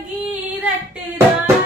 लगी रट